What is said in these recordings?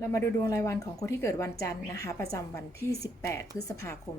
เรามาดูดวงรายวันของคนที่เกิดวันจันทร์นะคะ ประจำวันที่ 18 พฤษภาคม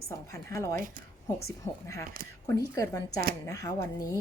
2566 นะคะ คนที่เกิดวันจันทร์นะคะ วันนี้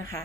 นะคะ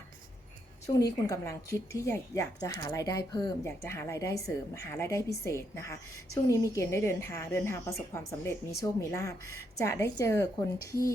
ช่วงนี้คุณกำลังคิดที่อยากอยากจะหารายได้เพิ่ม อยากจะหารายได้เสริม หารายได้พิเศษนะคะ ช่วงนี้มีเกณฑ์ได้เดินทาง เดินทางประสบความสำเร็จ มีโชค มีลาภจะได้เจอคนที่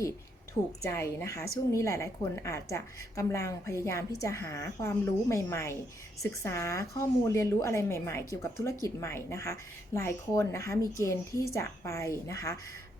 ถูกใจนะคะ ช่วงนี้หลาย ๆ คนอาจจะกำลังพยายามที่จะหาความรู้ใหม่ ๆ ศึกษาข้อมูลเรียนรู้อะไรใหม่ ๆ เกี่ยวกับธุรกิจใหม่นะคะ หลายคนนะคะมีเกณฑ์ที่จะไปนะคะ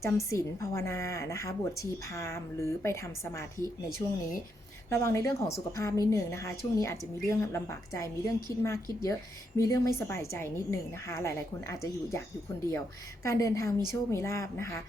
จำศีลภาวนานะคะบวชชีพามหรือไปทำสมาธิในช่วงนี้ ระวังในเรื่องของสุขภาพนิดหนึ่งนะคะ ช่วงนี้อาจจะมีเรื่องลำบากใจ มีเรื่องคิดมากคิดเยอะ มีเรื่องไม่สบายใจนิดหนึ่งนะคะ หลาย ๆ คนอาจจะอยู่อยากอยู่คนเดียว การเดินทางมีโชคมีลาบนะคะ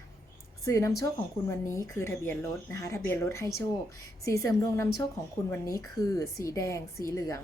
สื่อนำโชคของคุณวันนี้คือทะเบียนรถนะคะ ทะเบียนรถให้โชค สีเสริมดวงนำโชคของคุณวันนี้คือ สีแดง สีเหลือง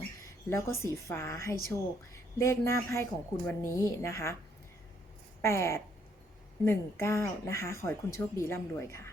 แล้วก็สีฟ้าให้โชค เลขหน้าไพ่ของคุณวันนี้นะคะ8 1 9 นะคะ ขอให้คุณโชคดีร่ำรวยค่ะ